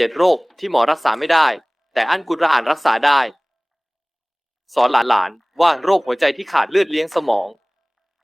เจ็ดโรคที่หมอรักษาไม่ได้ แต่อันกุรอานรักษาได้ สอนหลานๆว่าโรคหัวใจที่ขาดเลือดเลี้ยงสมอง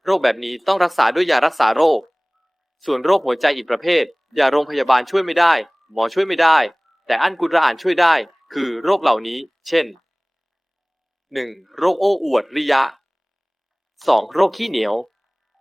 โรคแบบนี้ต้องรักษาด้วยยารักษาโรค ส่วนโรคหัวใจอีกประเภทยาโรงพยาบาลช่วยไม่ได้ หมอช่วยไม่ได้ แต่อันกุรอานช่วยได้ คือโรคเหล่านี้ เช่น 1. โรคโอ้อวดริยะ 2. โรคขี้เหนียว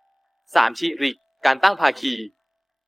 3. ชิริก การตั้งภาคี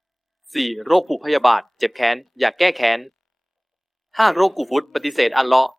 4. โรคผูกพยาบาท เจ็บแค้น อยากแก้แค้น 5. โรคกูฟุตปฏิเสธอัลเลาะห์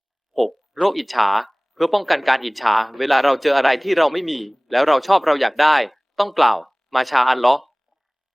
6. โรคอิจฉา เพื่อป้องกันการอิจฉา เวลาเราเจออะไรที่เราไม่มี แล้วเราชอบเราอยากได้ ต้องกล่าว มาชาอัลเลาะห์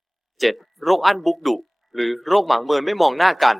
7. โรคอั้นบุกดุหรือโรคหมางเมินไม่มองหน้ากัน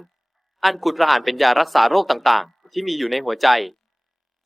อันกุรอ่านเป็นยารักษาโรคต่างๆ ที่มีอยู่ในหัวใจ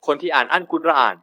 คนที่อ่านอันกุรอ่าน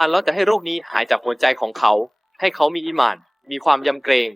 อัลเลาะห์จะให้โรคนี้หายจากหัวใจของเขา ให้เขามีอีหมาน มีความยำเกรง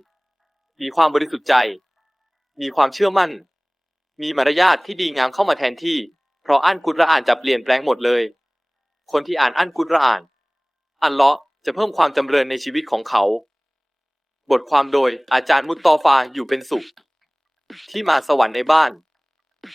มีความบริสุทธิ์ใจ มีความเชื่อมั่น มีมารยาทที่ดีงามเข้ามาแทนที่ เพราะอันกุรอานจะเปลี่ยนแปลงหมดเลย คนที่อ่านอันกุรอาน อัลเลาะห์จะเพิ่มความจำเริญในชีวิตของเขา บทความโดยอาจารย์มุตตอฟาอยู่เป็นสุข ที่มาสวรรค์ในบ้าน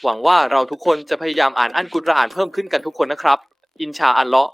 หวังว่าเราทุกคนจะพยายามอ่านอันกุรอานเพิ่มขึ้นกันทุกคนนะครับ อินชาอัลเลาะห์